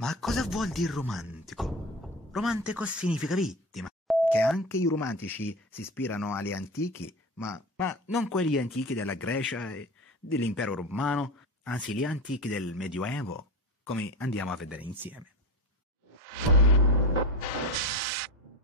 Ma cosa vuol dire romantico? Romantico significa vittima, che anche i romantici si ispirano agli antichi, ma, ma non quelli antichi della Grecia e dell'impero romano, anzi gli antichi del Medioevo, come andiamo a vedere insieme.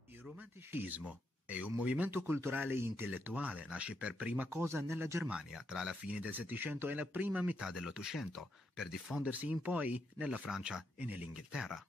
Il romanticismo è un movimento culturale e intellettuale, nasce per prima cosa nella Germania tra la fine del Settecento e la prima metà dell'Ottocento, per diffondersi in poi nella Francia e nell'Inghilterra.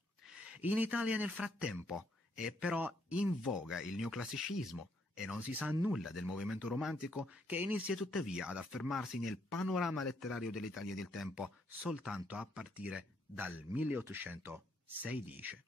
In Italia nel frattempo è però in voga il neoclassicismo e non si sa nulla del movimento romantico che inizia tuttavia ad affermarsi nel panorama letterario dell'Italia del tempo soltanto a partire dal 1816.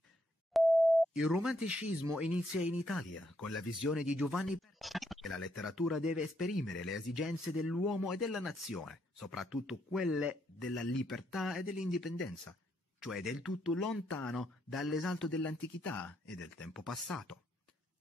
Il romanticismo inizia in Italia con la visione di Giovanni Verdi che la letteratura deve esprimere le esigenze dell'uomo e della nazione, soprattutto quelle della libertà e dell'indipendenza, cioè del tutto lontano dall'esalto dell'antichità e del tempo passato.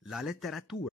La letteratura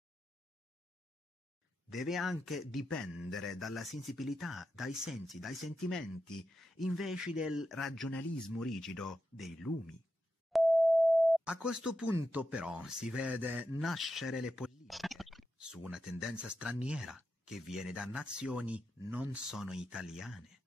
deve anche dipendere dalla sensibilità, dai sensi, dai sentimenti, invece del ragionalismo rigido dei lumi. A questo punto però si vede nascere le politiche su una tendenza straniera che viene da nazioni non sono italiane,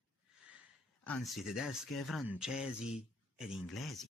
anzi tedesche, francesi ed inglesi.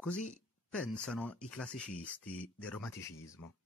Così pensano i classicisti del romanticismo,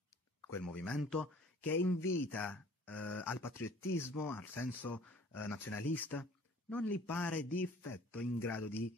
quel movimento che invita eh, al patriottismo, al senso eh, nazionalista, non gli pare difetto in grado di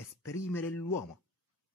esprimere l'uomo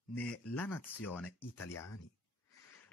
né la nazione italiani.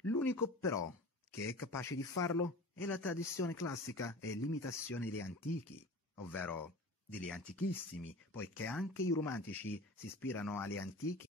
L'unico però che è capace di farlo è la tradizione classica e l'imitazione degli antichi, ovvero degli antichissimi, poiché anche i romantici si ispirano agli antichi,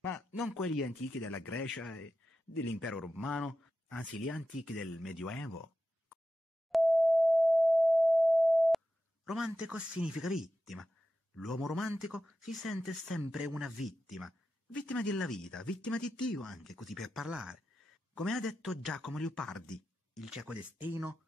ma non quelli antichi della Grecia e dell'impero romano, anzi gli antichi del Medioevo. Romantico significa vittima. L'uomo romantico si sente sempre una vittima, vittima della vita, vittima di Dio anche, così per parlare. Come ha detto Giacomo Leopardi, il cieco destino,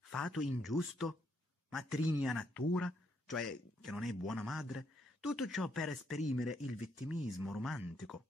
fato ingiusto, matrigna natura, cioè che non è buona madre, tutto ciò per esprimere il vittimismo romantico,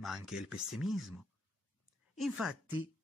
ma anche il pessimismo. Infatti,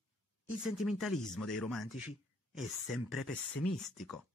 il sentimentalismo dei romantici è sempre pessimistico,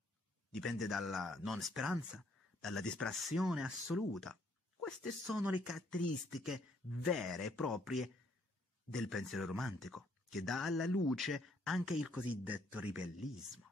dipende dalla non speranza, dalla disperazione assoluta. Queste sono le caratteristiche vere e proprie del pensiero romantico, che dà alla luce anche il cosiddetto ribellismo.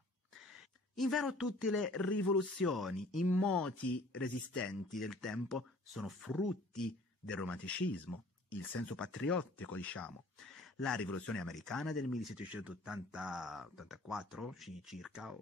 Invero tutte le rivoluzioni, i moti resistenti del tempo sono frutti del romanticismo, il senso patriottico, diciamo. La rivoluzione americana del 1784 circa,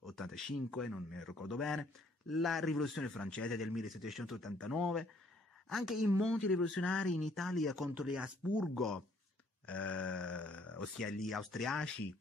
85, non mi ricordo bene, la rivoluzione francese del 1789, anche i moti rivoluzionari in Italia contro gli Asburgo, eh, ossia gli austriaci,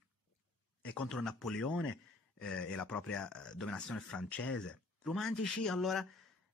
e contro Napoleone eh, e la propria eh, dominazione francese. I romantici allora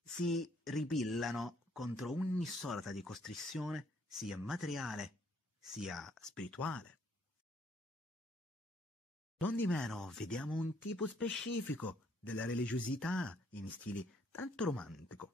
si ribellano contro ogni sorta di costrizione, sia materiale sia spirituale. Non di meno vediamo un tipo specifico della religiosità in stile tanto romantico.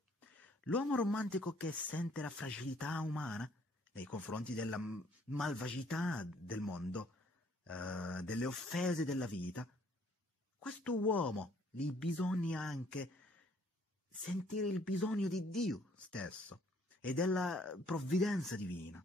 L'uomo romantico che sente la fragilità umana nei confronti della malvagità del mondo, eh, delle offese della vita, questo uomo gli bisogna anche sentire il bisogno di Dio stesso e della provvidenza divina,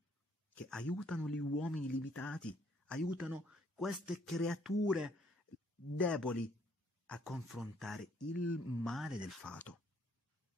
che aiutano gli uomini limitati, aiutano queste creature deboli a confrontare il male del fato.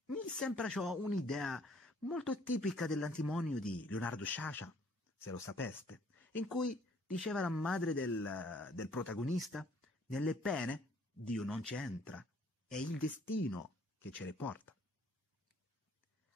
Mi sembra ciò un'idea molto tipica dell'antimonio di Leonardo Sciascia, se lo sapeste, in cui diceva la madre del, del protagonista, nelle pene Dio non ci entra, è il destino che ce le porta.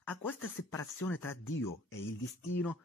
A questa separazione tra Dio e il destino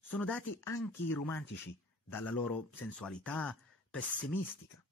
sono dati anche i romantici dalla loro sensualità pessimistica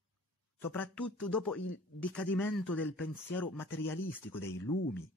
soprattutto dopo il decadimento del pensiero materialistico dei lumi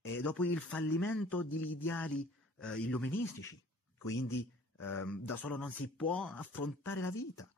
e dopo il fallimento degli ideali eh, illuministici. Quindi ehm, da solo non si può affrontare la vita.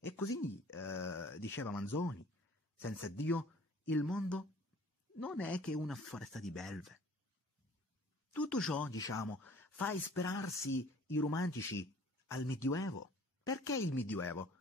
E così, eh, diceva Manzoni, senza Dio il mondo non è che una foresta di belve. Tutto ciò, diciamo, fa ispirarsi i romantici al Medioevo. Perché il Medioevo?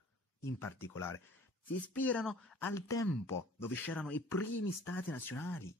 In particolare, si ispirano al tempo dove c'erano i primi stati nazionali,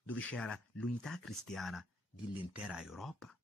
dove c'era l'unità cristiana dell'intera Europa.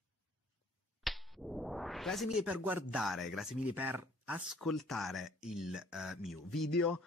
Grazie mille per guardare, grazie mille per ascoltare il uh, mio video.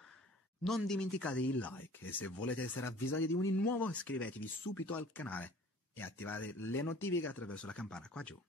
Non dimenticate il like e se volete essere avvisati di un nuovo iscrivetevi subito al canale e attivate le notifiche attraverso la campana qua giù.